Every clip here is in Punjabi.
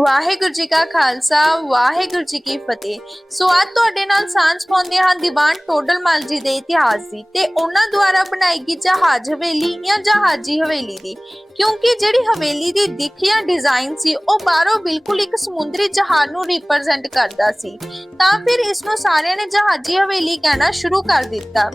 ਵਾਹਿਗੁਰੂ ਜੀ ਕਾ ਖਾਲਸਾ, ਵਾਹਿਗੁਰੂ ਜੀ ਕੀ ਫਤਿਹ। ਸੋ ਅੱਜ ਤੁਹਾਡੇ ਨਾਲ ਸਾਂਝ ਪਾਉਂਦੇ ਹਾਂ ਦੀਵਾਨ ਟੋਡਲ ਜੀ ਦੇ ਇਤਿਹਾਸ ਦੀ ਤੇ ਉਹਨਾਂ ਦੁਆਰਾ ਬਣਾਈ ਗਈ ਜਹਾਜ਼ ਹਵੇਲੀ ਜਾਂ ਜਹਾਜ਼ੀ ਹਵੇਲੀ ਦੀ। ਕਿਉਂਕਿ ਜਿਹੜੀ ਹਵੇਲੀ ਦੀ ਦਿੱਖ ਜਾਂ ਡਿਜ਼ਾਈਨ ਸੀ, ਉਹ ਬਾਹਰੋਂ ਬਿਲਕੁਲ ਇੱਕ ਸਮੁੰਦਰੀ ਜਹਾਜ਼ ਨੂੰ ਰਿਪਰੈਜ਼ੈਂਟ ਕਰਦਾ ਸੀ। ਤਾਂ ਫਿਰ ਇਸ ਨੂੰ ਸਾਰਿਆਂ ਨੇ ਜਹਾਜ਼ੀ ਹਵੇਲੀ ਕਹਿਣਾ ਸ਼ੁਰੂ ਕਰ ਦਿੱਤਾ।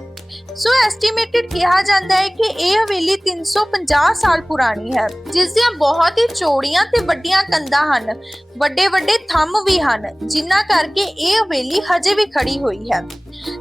ਸੋ ਐਸਟੀਮੇਟਡ ਕਿਹਾ ਜਾਂਦਾ ਹੈ ਕਿ ਇਹ ਹਵੇਲੀ 350 ਸਾਲ ਪੁਰਾਣੀ ਹੈ, ਜਿਸ ਦੀਆਂ ਬਹੁਤ ਹੀ ਚੌੜੀਆਂ ਤੇ ਵੱਡੀਆਂ ਕੰਧਾਂ ਹਨ। ਵੱਡੇ ਵੱਡੇ ਥੰਮ ਵੀ ਹਨ, ਜਿਨ੍ਹਾਂ ਕਰਕੇ ਇਹ ਹਵੇਲੀ ਹਜੇ ਵੀ ਖੜੀ ਹੋਈ ਹੈ।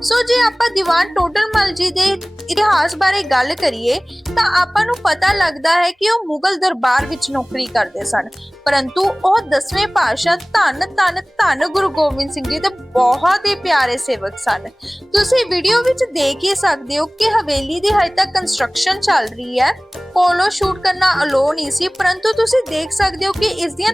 ਸੋ ਜੇ ਆਪਾਂ ਦੀਵਾਨ ਟੋਡਰ ਜੀ ਦੇ ਇਤਿਹਾਸ ਬਾਰੇ ਗੱਲ ਕਰੀਏ, ਤਾਂ ਆਪਾਂ ਨੂੰ ਪਤਾ ਲੱਗਦਾ ਹੈ ਕਿ ਉਹ ਮੁਗਲ ਦਰਬਾਰ ਵਿੱਚ ਨੌਕਰੀ ਕਰਦੇ ਸਨ। ਪਰੰਤੂ ਉਹ 10ਵੇਂ ਪਾਤਸ਼ਾਹ ਧੰਨ ਧੰਨ ਧੰਨ ਗੁਰੂ ਗੋਬਿੰਦ ਸਿੰਘ ਜੀ ਦੇ ਬਹੁਤ ਹੀ ਪਿਆਰੇ ਸੇਵਕ ਸਨ। ਤੁਸੀਂ ਵੀਡੀਓ ਵਿੱਚ ਦੇਖ ਹੀ ਸਕਦੇ ਹੋ ਕਿ ਹਵੇਲੀ ਦੀ ਹਜੇ ਤੱਕ ਕੰਸਟਰਕਸ਼ਨ ਚੱਲ ਰਹੀ ਹੈ। ਕੋਲੋਂ ਸ਼ੂਟ ਕਰਨਾ ਅਲੋ ਨਹੀਂ ਸੀ, ਪਰੰਤੂ ਤੁਸੀਂ ਦੇਖ ਸਕਦੇ ਹੋ ਕਿ ਇਸ ਦੀਆਂ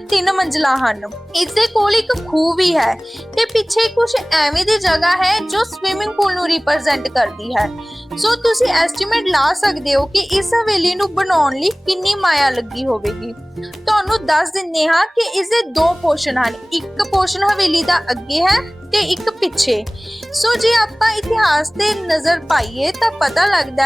ਤਿੰਨ ਮੰਜ਼ਲਾਂ ਹਨ। ਇਸ ਦੇ ਕੋਲ ਇੱਕ ਖੂਹ ਵੀ ਹੈ ਤੇ ਪਿੱਛੇ ਕੁਝ ਐਵੇਂ ਦੀ ਜਗ੍ਹਾ ਹੈ ਜੋ ਸਵਿਮਿੰਗ ਪੂਲ ਨੂੰ ਰਿਪਰੈਜ਼ੈਂਟ ਕਰਦੀ ਹੈ। ਸੋ ਤੁਸੀਂ ਐਸਟੀਮੇਟ ਲਾ ਸਕਦੇ ਹੋ ਕਿ ਇਸ ਹਵੇਲੀ ਨੂੰ ਬਣਾਉਣ ਲਈ ਕਿੰਨੀ ਮਾਇਆ ਲੱਗੀ ਹੋਵੇਗੀ। ਤੁਹਾਨੂੰ ਦੱਸ ਦਿੰਨੇ ਹਾਂ ਕਿ ਇਸ ਦੇ ਦੋ ਪੋਰਸ਼ਨ ਹਨ। ਇੱਕ ਪੋਰਸ਼ਨ ਹਵੇਲੀ ਦਾ ਅੱਗੇ ਹੈ ਤੇ ਇੱਕ ਪਿੱਛੇ। ਸੋ ਜੇ ਆਪਾਂ ਇਤਿਹਾਸ ਤੇ ਨਜ਼ਰ ਪਾਈਏ ਤਾਂ ਪਤਾ ਲੱਗਦਾ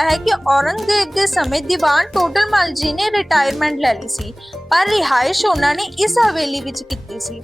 ਹੈ ਕਿ ਔਰੰਗਜ਼ੇਬ ਦੇ ਸਮੇਂ ਦੀਵਾਨ ਟੋਡਰ ਮਲ ਜੀ ਨੇ ਰਿਟਾਇਰਮੈਂਟ ਲੈ ਲਈ ਸੀ, ਪਰ ਰਿਹਾਇਸ਼ ਉਹਨਾਂ ਨੇ ਇਸ ਹਵੇਲੀ ਵਿੱਚ ਕੀਤੀ ਸੀ।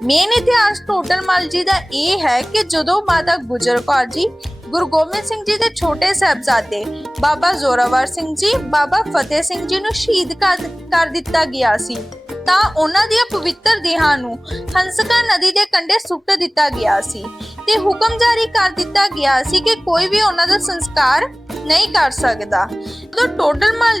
ਮੇਨ ਇਤਿਹਾਸ ਟੋਡਰ ਮਲ ਜੀ ਦਾ ਇਹ ਹੈ ਕਿ ਜਦੋਂ ਮਾਤਾ ਗੁਜਰ ਕੌਰ ਜੀ, ਗੁਰੂ ਗੋਬਿੰਦ ਸਿੰਘ ਜੀ ਦੇ ਛੋਟੇ ਸਾਹਿਬਜ਼ਾਦੇ, ਬਾਬਾ ਜ਼ੋਰਾਵਰ ਸਿੰਘ ਜੀ, ਬਾਬਾ ਫਤਿਹ ਸਿੰਘ ਜੀ ਨੂੰ ਸ਼ਹੀਦ ਕਰ ਦਿੱਤਾ ਗਿਆ ਸੀ। ਤਾਂ ਉਹਨਾਂ ਦੀਆਂ ਪਵਿੱਤਰ ਦੇਹਾਂ ਨੂੰ ਹੰਸਕਾ ਨਦੀ ਦੇ ਕੰਢੇ ਸੁੱਟ ਦਿੱਤਾ ਗਿਆ ਸੀ ਤੇ ਹੁਕਮ ਜਾਰੀ ਕਰ ਦਿੱਤਾ ਗਿਆ ਸੀ ਕਿ ਕੋਈ ਵੀ ਉਹਨਾਂ ਦਾ ਸੰਸਕਾਰ ਨਹੀਂ ਕਰ ਸਕਦਾ। ਜਦੋਂ ਟੋਡਰ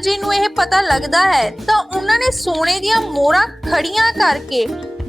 ਜੀ ਨੂੰ ਇਹ ਪਤਾ ਲੱਗਦਾ ਹੈ ਤਾਂ ਉਹਨਾਂ ਨੇ ਸੋਨੇ ਦੀਆਂ ਮੋਹਰਾਂ ਖੜੀਆਂ ਕਰਕੇ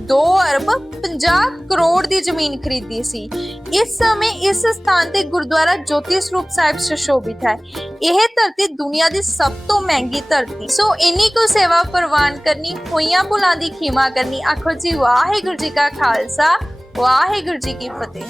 2 ਅਰਬ 50 ਕਰੋੜ ਦੀ ਜ਼ਮੀਨ ਖਰੀਦੀ ਸੀ। ਇਸ ਸਮੇਂ ਇਸ ਸਥਾਨ ਤੇ ਗੁਰਦੁਆਰਾ ਜੋਤੀ ਸਰੂਪ ਸਾਹਿਬ ਸੁਸ਼ੋਭਿਤ ਹੈ। ਇਹ ਧਰਤੀ ਦੁਨੀਆ ਦੀ ਸਭ ਤੋਂ ਮਹਿੰਗੀ ਧਰਤੀ। ਸੋ ਇੰਨੀ ਕੋ ਸੇਵਾ ਪ੍ਰਵਾਨ ਕਰਨੀ, ਹੋਈਆਂ ਭੁਲਾਂ ਦੀ ਖਿਮਾ ਕਰਨੀ, ਆਖੋ ਜੀ ਵਾਹਿਗੁਰੂ ਜੀ ਕਾ ਖਾਲਸਾ, ਵਾਹਿਗੁਰੂ ਜੀ ਕੀ ਫਤਿਹ।